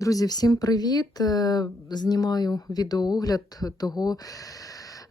Друзі, всім привіт! Е, Знімаю відеоогляд того,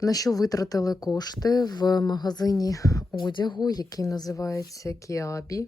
на що витратили кошти в магазині одягу, який називається Кіабі.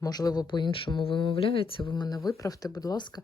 Можливо, по-іншому вимовляється. Ви мене виправте, будь ласка.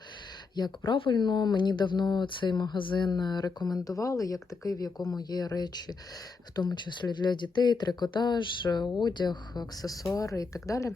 Як правильно, мені давно цей магазин рекомендували, як такий, в якому є речі, в тому числі для дітей, трикотаж, одяг, аксесуари і так далі.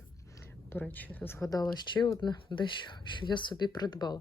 До речі, згадала ще одне дещо, що я собі придбала.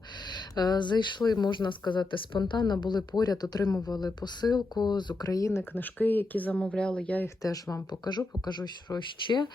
Е, Зайшли, можна сказати, спонтанно, були поряд, отримували посилку з України, книжки, які замовляли. Я їх теж вам покажу, покажу, що ще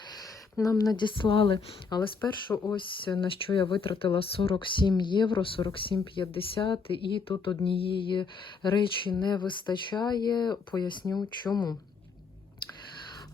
нам надіслали. Але спершу, ось на що я витратила 47 євро, 47,50, і тут однієї речі не вистачає. Поясню чому.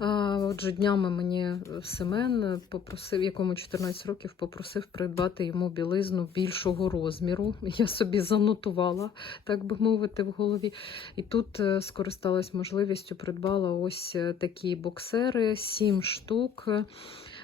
Отже, днями мені Семен попросив, якому 14 років, попросив придбати йому білизну більшого розміру. Я собі занотувала, так би мовити, в голові. І тут е, скористалась можливістю, придбала ось е, такі боксери, 7 штук,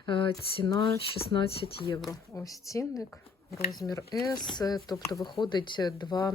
Е, ціна 16 євро. Ось цінник, розмір е, тобто виходить 2.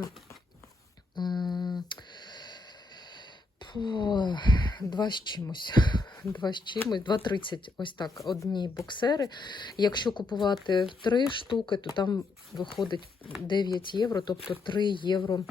По два з чимось. Два з чимось, 2,30 ось так, одні боксери. Якщо купувати три штуки, то там виходить 9 євро, тобто 3 євро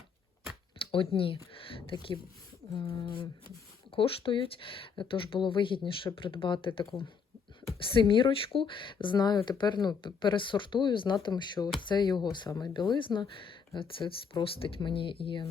одні такі коштують. Тож було вигідніше придбати таку семірочку. Знаю, тепер ну, пересортую, знатиму, що це його саме білизна. Це спростить мені і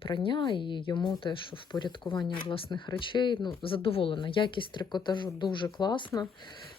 прання, і йому теж впорядкування власних речей. Ну, задоволена. Якість трикотажу дуже класна.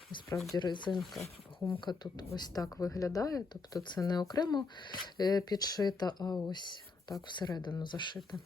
Насправді резинка, гумка тут ось так виглядає. Тобто це не окремо е, підшита, а ось так всередину зашита.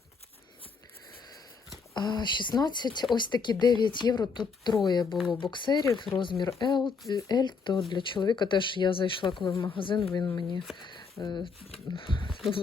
16, ось такі 9 євро. Тут троє було боксерів, розмір L, L, то для чоловіка теж я зайшла коли в магазин, він мені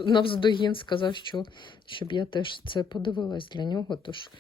навздогін сказав, що щоб я теж це подивилась для нього, тож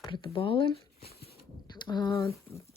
придбали. А,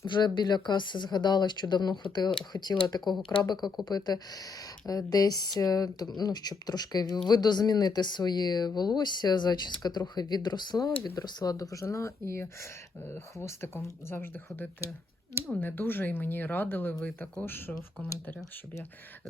вже біля каси згадала, що давно хотіла, такого крабика купити е, десь, е, ну, щоб трошки видозмінити свої волосся. Зачіска трохи відросла, відросла довжина і е, хвостиком завжди ходити. Ну, не дуже, і мені радили ви також в коментарях, щоб я,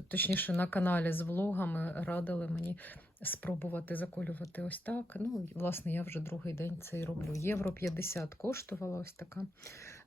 точніше, на каналі з влогами радили мені спробувати заколювати ось так. Ну, власне, я вже другий день це і роблю. Євро 50 коштувала ось така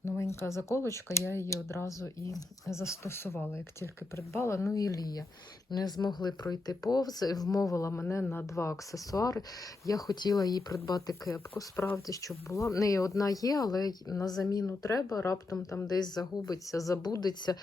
новенька заколочка, я її одразу і застосувала, як тільки придбала. Ну і Лія. Не змогли пройти повз, вмовила мене на два аксесуари. Я хотіла їй придбати кепку, справді, щоб була. В неї одна є, але на заміну треба, раптом там десь загубиться, забудеться.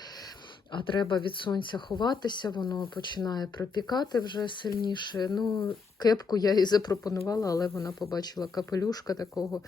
А треба від сонця ховатися, воно починає пропікати вже сильніше. Ну, кепку я їй запропонувала, але вона побачила капелюшка такого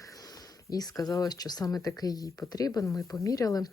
і сказала, що саме такий їй потрібен. Ми поміряли.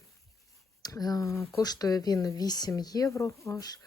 Е, Коштує він 8 євро аж.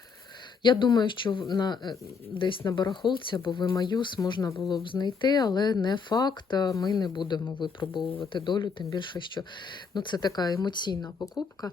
Я думаю, що на, е, десь на барахолці або в Емаюс можна було б знайти, але не факт. Ми не будемо випробовувати долю, тим більше, що ну, це така емоційна покупка.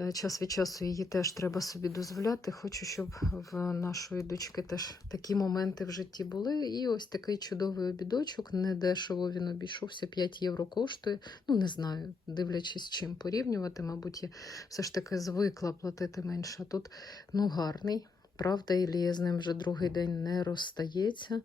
Е, Час від часу її теж треба собі дозволяти. Хочу, щоб в нашої дочки теж такі моменти в житті були. І ось такий чудовий обідочок. Недешево він обійшовся, 5 євро коштує. Ну, не знаю, дивлячись, чим порівнювати. Мабуть, я все ж таки звикла платити менше. А тут ну, гарний. Правда, Ілія з ним вже другий день не розстається.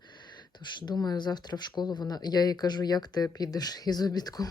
Тож, думаю, завтра в школу вона. Я їй кажу, як ти підеш із обідком,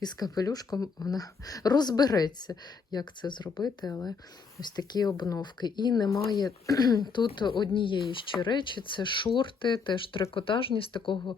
із капелюшком. Вона розбереться, як це зробити, але ось такі обновки. І немає тут однієї ще речі: це шорти, теж трикотажні з такого.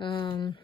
Е-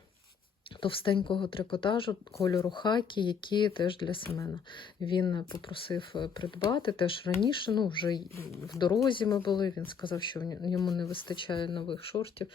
Товстенького трикотажу кольору хакі, які теж для Семена. Він попросив е, придбати теж раніше, ну вже в дорозі ми були. Він сказав, що йому не вистачає нових шортів.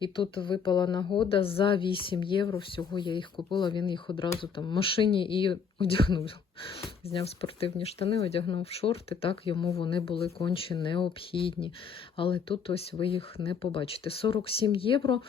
І тут випала нагода за 8 євро. Всього я їх купила. Він їх одразу там в машині і одягнув. Зняв спортивні штани, одягнув шорти. Так йому вони були конче необхідні. Але тут ось ви їх не побачите. 47 євро.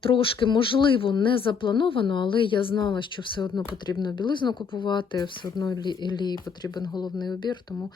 Трошки, можливо, не заплановано, але я знала, що все одно потрібно білизну купувати, все одно Ілії потрібен головний убір, тому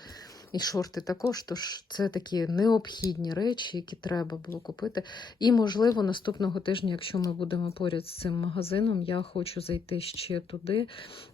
І шорти також, тож це такі необхідні речі, які треба було купити. І, можливо, наступного тижня, якщо ми будемо поряд з цим магазином, я хочу зайти ще туди,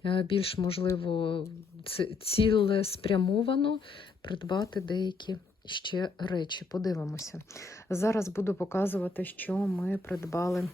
е, більш можливо, цілеспрямовано придбати деякі ще речі. Подивимося. Зараз буду показувати, що ми придбали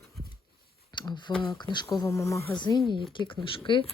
в книжковому магазині, які книжки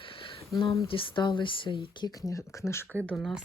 нам дісталися, які книжки до нас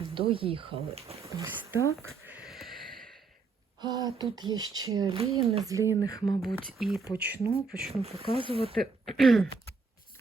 доїхали. Ось так. А тут є ще Ліни, з Ліних, мабуть, і почну, почну показувати.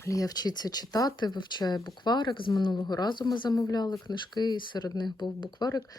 Лія вчиться читати, вивчає букварик. З минулого разу ми замовляли книжки, і серед них був букварик.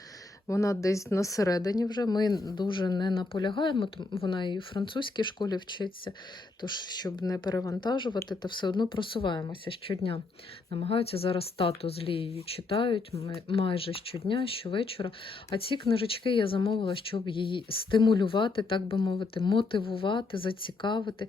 Вона десь на середині вже. Ми дуже не наполягаємо, вона і в французькій школі вчиться. Тож, щоб не перевантажувати, то все одно просуваємося щодня. Намагаються зараз тато з Лією читають майже щодня, щовечора. А ці книжечки я замовила, щоб її стимулювати, так би мовити, мотивувати, зацікавити.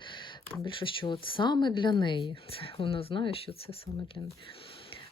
Більше, що от саме для неї, це вона знає, що це саме для неї.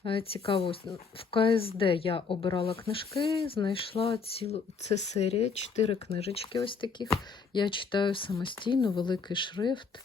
Е, Цікаво, ну, в КСД я обирала книжки, знайшла цілу це серія, чотири книжечки ось таких. Я читаю самостійно, великий шрифт.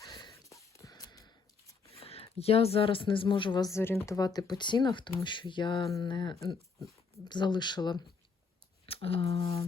Я зараз не зможу вас зорієнтувати по цінах, тому що я не залишила а,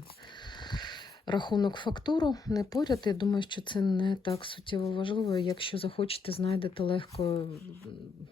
рахунок фактуру не поряд. Я думаю, що це не так суттєво важливо. Якщо захочете, знайдете легко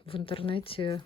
в інтернеті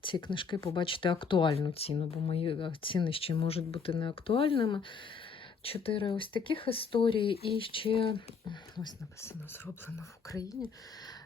ці книжки, побачите актуальну ціну, бо мої е, ціни ще можуть бути не актуальними. Чотири ось таких історії, і ще ось написано зроблено в Україні.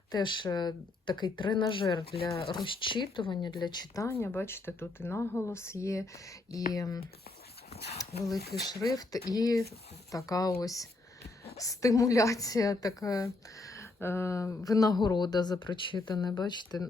Теж е, такий тренажер для розчитування, для читання. Бачите, тут і наголос є, і великий шрифт, і така ось стимуляція, така е, винагорода за прочитане. Бачите,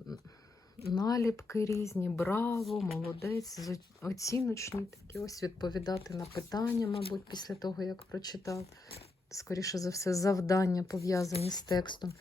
наліпки різні, браво, молодець, оціночні такі ось відповідати на питання, мабуть, після того, як прочитав. Скоріше за все, завдання пов'язані з текстом.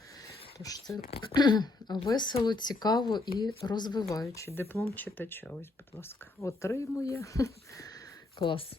Тож це весело, цікаво і розвиваюче. Диплом читача. Ось, будь ласка, отримує. Клас.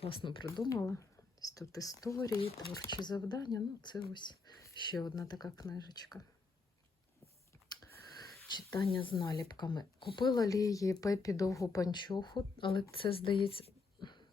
Класно придумала. Ось тут історії, творчі завдання. Ну, це ось ще одна така книжечка. Читання з наліпками. Купила Лії Пепі довгу панчоху, але це, здається,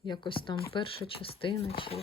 якось там перша частина чи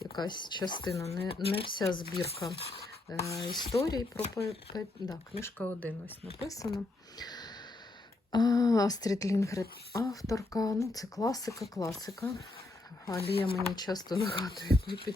якась частина. Не, не вся збірка е, історій про Пепі. Да, книжка один ось написана. А, Астрід Лінгрет, авторка. Ну, це класика, класика. Алія мені часто нагадує Пепі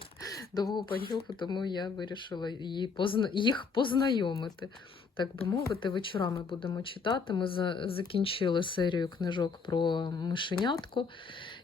довгу панчоху, тому я вирішила її позна... їх познайомити. Так би мовити, вечорами будемо читати. Ми за... закінчили серію книжок про мишенятку,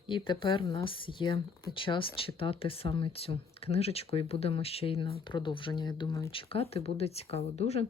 і тепер в нас є час читати саме цю книжечку, і будемо ще й на продовження, я думаю, чекати. Буде цікаво дуже.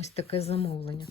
Ось таке замовлення.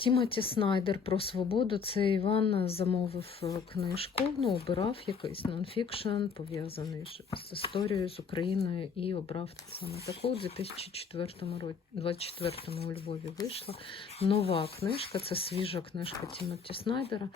Тімоті Снайдер про свободу. Це Іван замовив е, книжку, ну, обирав якийсь нонфікшн, пов'язаний з історією з Україною, і обрав саме таку. У 2004 році, 24-му у Львові вийшла нова книжка, це свіжа книжка Тімоті Снайдера.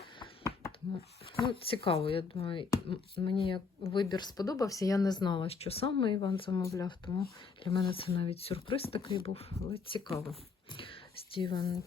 Тому ну, цікаво, я думаю, мені як вибір сподобався. Я не знала, що саме Іван замовляв, тому для мене це навіть сюрприз такий був, але цікаво. Стівен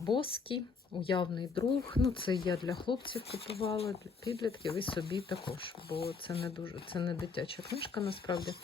Боскі, уявний друг. Ну, це я для хлопців купувала, для підлітків і собі також, бо це не дуже це не дитяча книжка насправді.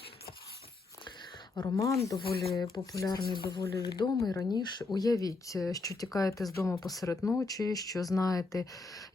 Роман доволі популярний, доволі відомий раніше. Уявіть, що тікаєте з дому посеред ночі, що знаєте,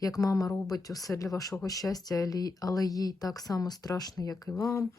як мама робить усе для вашого щастя, але їй так само страшно, як і вам.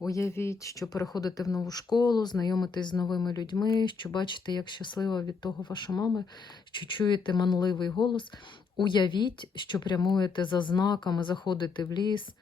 Уявіть, що переходите в нову школу, знайомитесь з новими людьми, що бачите, як щаслива від того ваша мама, що чуєте манливий голос. Уявіть, що прямуєте за знаками, заходите в ліс,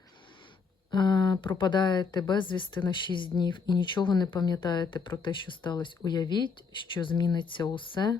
е, пропадаєте безвісти на 6 днів і нічого не пам'ятаєте про те, що сталося. Уявіть, що зміниться усе.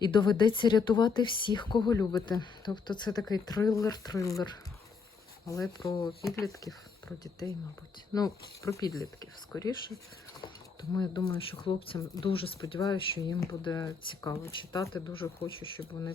І доведеться рятувати всіх, кого любите. Тобто це такий трилер-трилер. Але про підлітків, про дітей, мабуть. Ну, про підлітків скоріше. Тому я думаю, що хлопцям дуже сподіваюся, що їм буде цікаво читати. Дуже хочу, щоб вони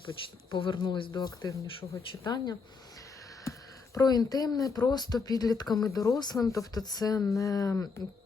повернулись до активнішого читання. Про інтимне, просто підліткам і дорослим. Тобто, це не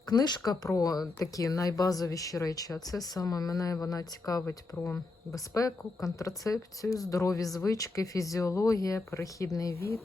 книжка про такі найбазовіші речі, а це саме мене вона цікавить про безпеку, контрацепцію, здорові звички, фізіологія, перехідний вік,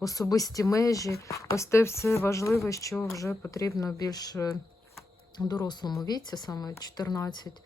особисті межі. Ось те все важливе, що вже потрібно більш е, у дорослому віці, саме 14.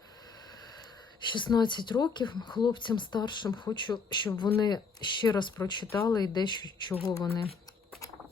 16 років хлопцям старшим хочу, щоб вони ще раз прочитали і дещо, чого вони,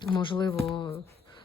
можливо,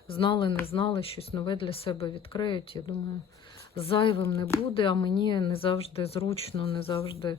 знали, не знали, щось нове для себе відкриють. Я думаю, зайвим не буде, а мені не завжди зручно, не завжди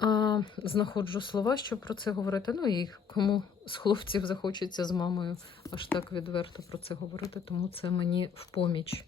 а, знаходжу слова, щоб про це говорити. Ну і кому з хлопців захочеться з мамою аж так відверто про це говорити, тому це мені в поміч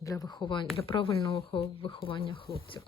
для виховання, для правильного виховання хлопців.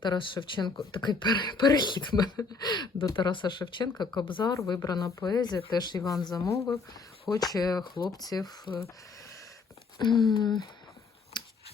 Тарас Шевченко, такий перехід до Тараса Шевченка. Кобзар, вибрана поезія, теж Іван замовив. Хоче хлопців е,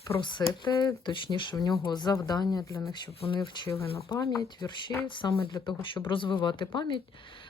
просити, точніше, в нього завдання для них, щоб вони вчили на пам'ять вірші. Саме для того, щоб розвивати пам'ять,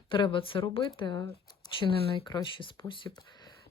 треба це робити. А чи не найкращий спосіб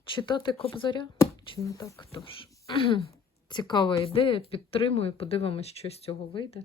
читати кобзаря? Чи не так? Тож цікава ідея, підтримую, подивимось, що з цього вийде,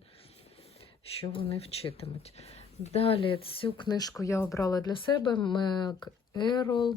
що вони вчитимуть. Далі цю книжку я обрала для себе Мек Ерол.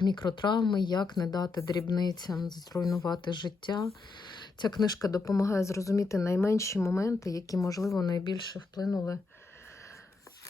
Мікротравми, як не дати дрібницям зруйнувати життя. Ця книжка допомагає зрозуміти найменші моменти, які, можливо, найбільше вплинули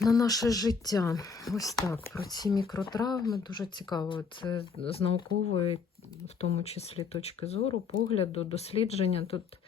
на наше життя. Ось так. Про ці мікротравми дуже цікаво. Це з наукової, в тому числі, точки зору, погляду, дослідження. Тут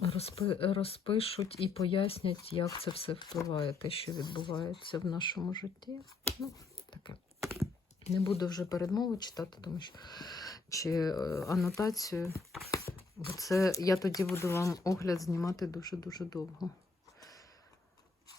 розпи, розпишуть і пояснять, як це все впливає, те, що відбувається в нашому житті. Ну, таке. Не буду вже передмову читати, тому що чи е, анотацію. Бо це я тоді буду вам огляд знімати дуже-дуже довго.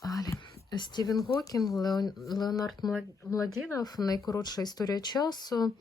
Далі. Стівен Гокінг, Леон- Леонард Мла- Младінов, найкоротша історія часу.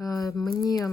Е, Мені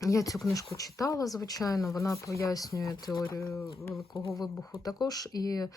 я цю книжку читала, звичайно. Вона пояснює теорію Великого вибуху також і е,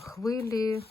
хвилі.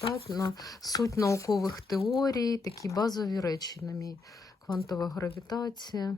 Так, на суть наукових теорій, такі базові речі, на мій квантова гравітація.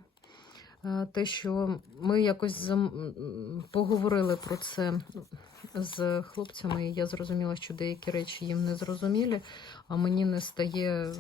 Е, Те, що ми якось поговорили про це з хлопцями, і я зрозуміла, що деякі речі їм не зрозумілі, а мені не стає,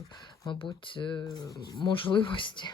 мабуть, е, можливості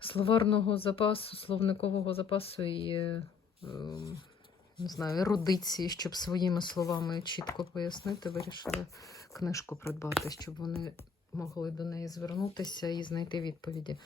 словарного запасу, словникового запасу і е, не знаю, ерудиції, щоб своїми словами чітко пояснити, вирішили книжку придбати, щоб вони могли до неї звернутися і знайти відповіді.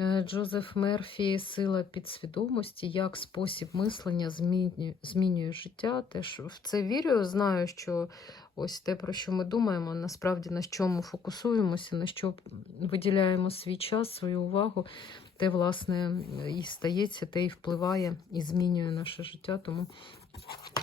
Е, Джозеф Мерфі Сила підсвідомості, як спосіб мислення змінює, змінює життя. Теж в це вірю. Знаю, що ось те, про що ми думаємо, насправді на чому фокусуємося, на що виділяємо свій час, свою увагу, те, власне, і стається, те і впливає і змінює наше життя. Тому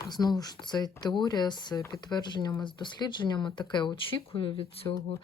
знову ж це теорія з підтвердженнями, з дослідженнями. Таке очікую від цього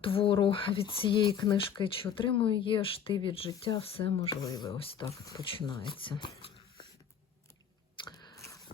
твору, від цієї книжки, чи отримую є ти від життя все можливе. Ось так починається.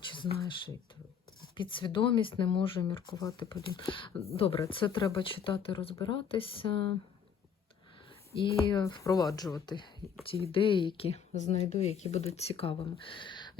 Чи знаєш, підсвідомість не може міркувати подібно. Добре, це треба читати, розбиратися і впроваджувати ті ідеї, які знайду, які будуть цікавими.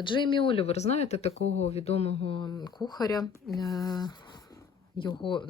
Джеймі Олівер, знаєте, такого відомого кухаря, Е, його.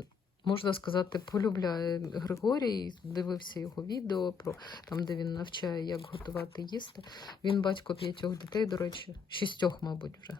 Можна сказати, полюбляє Григорій, дивився його відео про там, де він навчає, як готувати їсти. Він батько п'ятьох дітей, до речі, шістьох, мабуть, вже.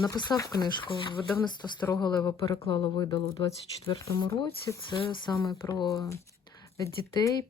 Написав книжку. Видавництво Старого Лева переклало, видало у 24-му році. Це саме про дітей.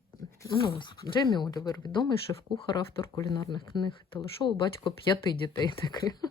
Ну, Джеймі Олівер, відомий шеф-кухар, автор кулінарних книг і телешоу, батько п'яти дітей таких.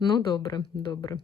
Ну, добре, добре.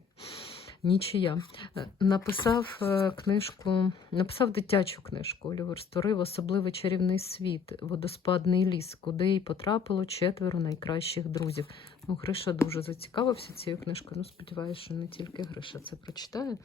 Нічия. Е, Написав е, книжку, написав дитячу книжку. Олівер створив особливий чарівний світ, водоспадний ліс, куди й потрапило четверо найкращих друзів. Ну, Гриша дуже зацікавився цією книжкою. Ну, сподіваюся, що не тільки Гриша це прочитає.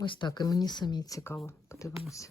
Ось так, і мені самі цікаво. Подивимося.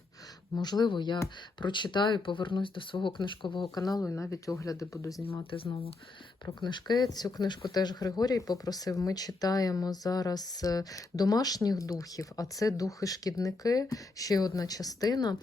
Можливо, я прочитаю, повернусь до свого книжкового каналу і навіть огляди буду знімати знову про книжки. Цю книжку теж Григорій попросив. Ми читаємо зараз е, домашніх духів, а це духи-шкідники, ще одна частина.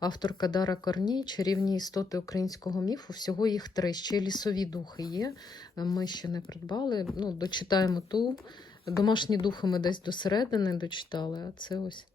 Авторка Дара Корній, чарівні істоти українського міфу. Всього їх три. Ще лісові духи є. Ми ще не придбали. Ну, дочитаємо ту. Домашні духи ми десь до середини дочитали, а це ось,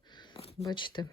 бачите,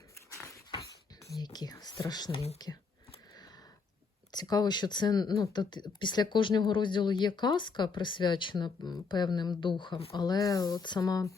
які страшненькі. Цікаво, що це ну, тут після кожного розділу є казка, присвячена певним духам, але от сама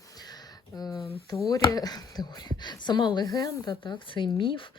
е, теорія, теорія, сама легенда, так, цей міф,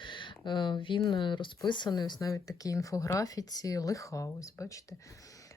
е, він розписаний ось навіть такій інфографіці лиха. Ось бачите,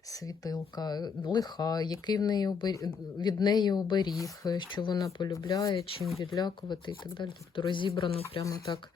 світилка, лиха, який в неї обер... від неї оберіг, е, що вона полюбляє, чим відлякувати і так далі. Тобто розібрано прямо так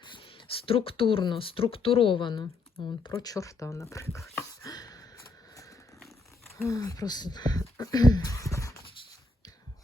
структурно, структуровано. Вон, про чорта, наприклад. Просто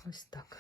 ось так.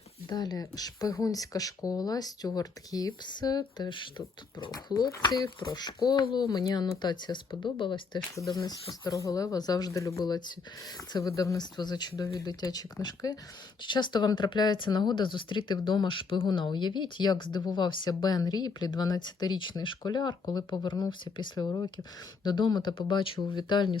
Далі шпигунська школа, Стюарт Кіпс. Теж тут про хлопців, про школу. Мені анотація сподобалась. Теж видавництво Старого Лева. Завжди любила ці, це видавництво за чудові дитячі книжки. Часто вам трапляється нагода зустріти вдома шпигуна. Уявіть, як здивувався Бен Ріплі, 12-річний школяр, коли повернувся після уроків додому та побачив у вітальні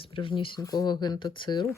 справжнісінького агента ЦРУ.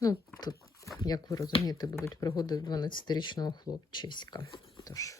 Ну, тут як ви розумієте, будуть пригоди 12-річного хлопчиська. Тож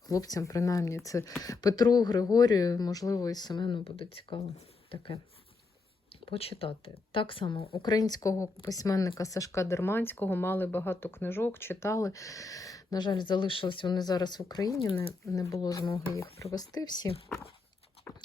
хлопцям, принаймні, це Петру, Григорію, можливо, і Семену буде цікаво таке почитати. Так само українського письменника Сашка Дерманського мали багато книжок, читали. На жаль, залишились вони зараз в Україні, не, не було змоги їх привезти всі.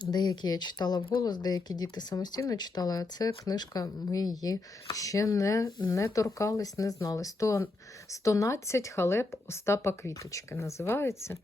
Деякі я читала вголос, деякі діти самостійно читали, а це книжка, ми її ще не, не торкались, не знали. 100, 112 халеп Остапа Квіточки називається.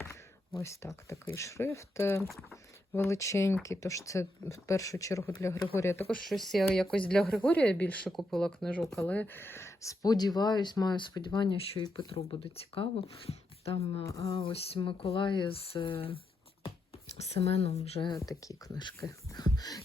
Ось так, такий шрифт е, величенький. Тож це в першу чергу для Григорія. Також щось я якось для Григорія більше купила книжок, але сподіваюсь, маю сподівання, що і Петру буде цікаво. Там а ось Миколай з. Семеном вже такі книжки.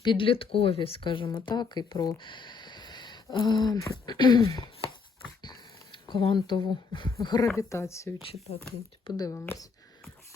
Підліткові, скажімо так, і про е, квантову гравітацію читатимуть. Подивимось.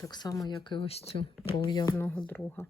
Так само, як і ось цю про уявного друга.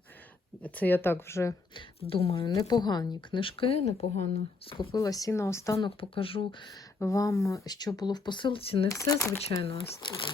Це я так вже думаю. Непогані книжки, непогано скупилась. І наостанок покажу вам, що було в посилці. Не все, звичайно.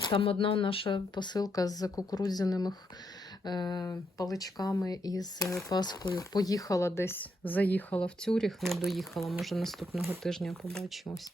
Там одна наша посилка з кукурудзяними паличками і з Паскою. Поїхала десь, заїхала в Цюріх, не доїхала. Може, наступного тижня побачимось.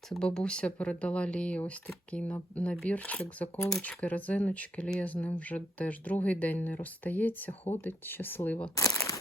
Це бабуся передала Лії ось такий набірчик, заколочки, резиночки. Лія з ним вже теж другий день не розстається, ходить щаслива.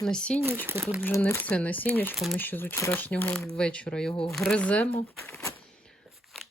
Насіннячко, тут вже не все насіннячко, ми ще з вчорашнього вечора його гриземо.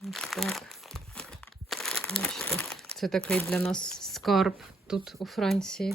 Ось так. Бачите, це такий для нас скарб тут у Франції.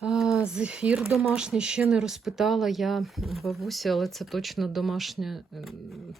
А, зефір домашній ще не розпитала я бабусі, але це точно домашнє, ем,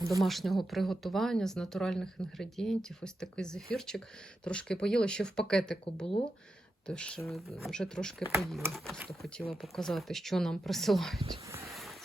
домашнього приготування з натуральних інгредієнтів. Ось такий зефірчик. Трошки поїла, ще в пакетику було, тож е, вже трошки поїла. Просто хотіла показати, що нам присилають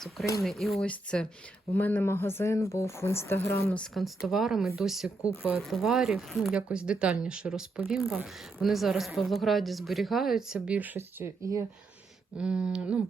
з України. І ось це. У мене магазин був в інстаграмі з канцтоварами, досі купа товарів. Ну, якось детальніше розповім вам. Вони зараз в Павлограді зберігаються більшістю. І ну,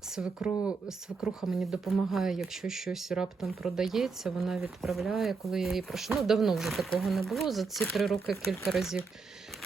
свекру, свекруха мені допомагає, якщо щось раптом продається, вона відправляє, коли я її прошу. Ну, давно вже такого не було. За ці три роки кілька разів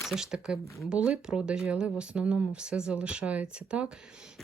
все ж таки були продажі, але в основному все залишається так.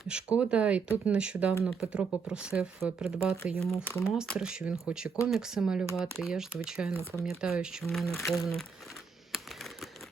Шкода. І тут нещодавно Петро попросив придбати йому фломастер, що він хоче комікси малювати. Я ж, звичайно, пам'ятаю, що в мене повно,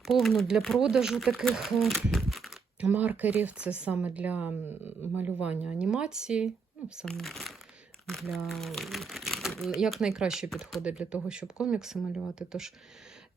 повно для продажу таких е, маркерів. Це саме для малювання анімації. Ну, саме для як найкраще підходить для того, щоб комікси малювати. Тож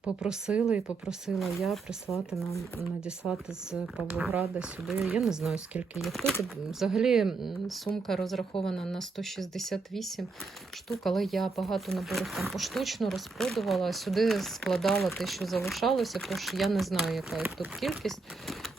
Попросили і попросила я прислати нам надіслати з Павлограда сюди. Я не знаю, скільки їх тут. Взагалі сумка розрахована на 168 штук, але я багато наборів там поштучно розпродувала, сюди складала те, що залишалося. Тож я не знаю, яка тут кількість.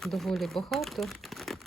Доволі багато.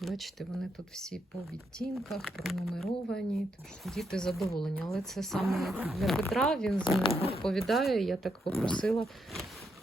Бачите, вони тут всі по відтінках, пронумеровані. Тож діти задоволені. Але це саме для Петра. Він за них відповідає. Я так попросила,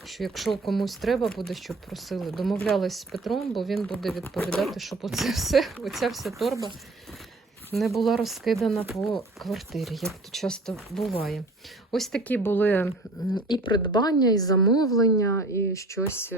що якщо комусь треба буде, щоб просили, домовлялась з Петром, бо він буде відповідати, щоб оце все, оця вся торба не була розкидана по квартирі, як то часто буває. Ось такі були і придбання, і замовлення, і щось.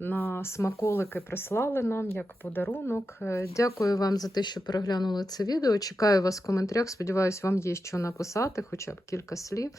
На смаколики прислали нам як подарунок. Е, Дякую вам за те, що переглянули це відео. Чекаю вас в коментарях. Сподіваюсь, вам є що написати, хоча б кілька слів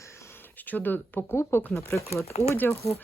щодо покупок, наприклад, одягу,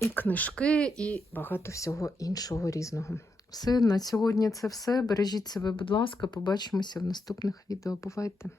і книжки, і багато всього іншого різного. Все, на сьогодні це все. Бережіть себе, будь ласка, побачимося в наступних відео. Бувайте!